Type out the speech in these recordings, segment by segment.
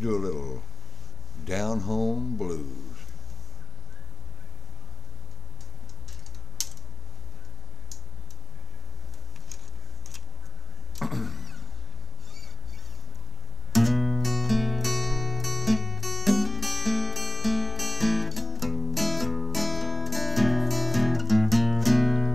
do a little down home blues.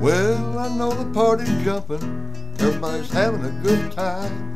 Well, I know the party's jumping, everybody's having a good time.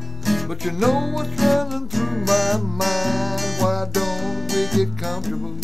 But you know what's running through my mind? Why don't we get comfortable?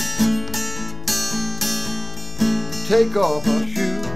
Take off our shoes.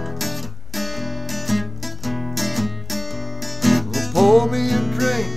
Well, pour me a drink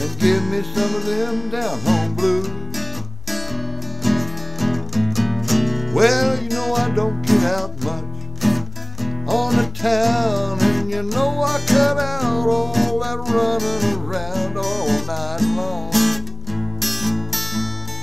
and give me some of them down home blues. Well, you know I don't get out much on the town, and you know I cut out all that running around all night long.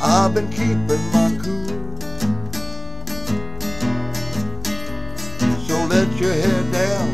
I've been keeping my cool, so let your head down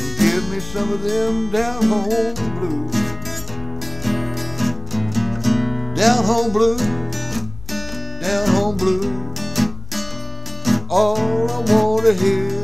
and give me some of them down home blues. Down home blues, down home blues. All I want to hear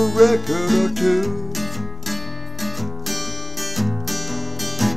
Every record or two.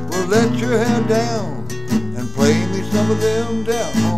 Well, let your head down and play me some of them down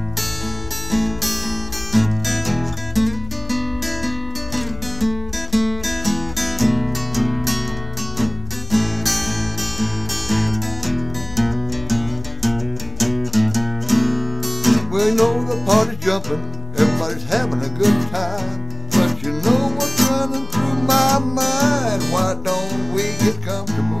You know the party's jumping, everybody's having a good time. But you know what's running through my mind? Why don't we get comfortable?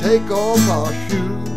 Take off our shoes.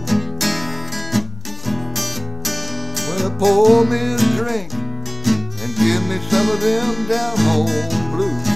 Well, pour me a drink and give me some of them down home blues.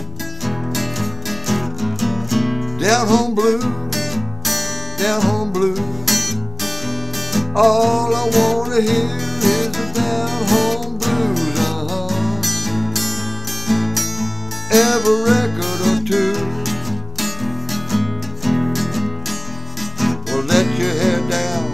Down home blues, down home blues. All I wanna hear is the down home blues, uh-huh. Every record or two. Well, let your hair down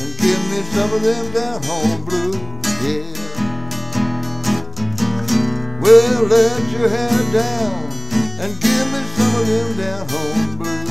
and give me some of them down home blues, yeah. Well, let your hair down and give me some of them down home blues.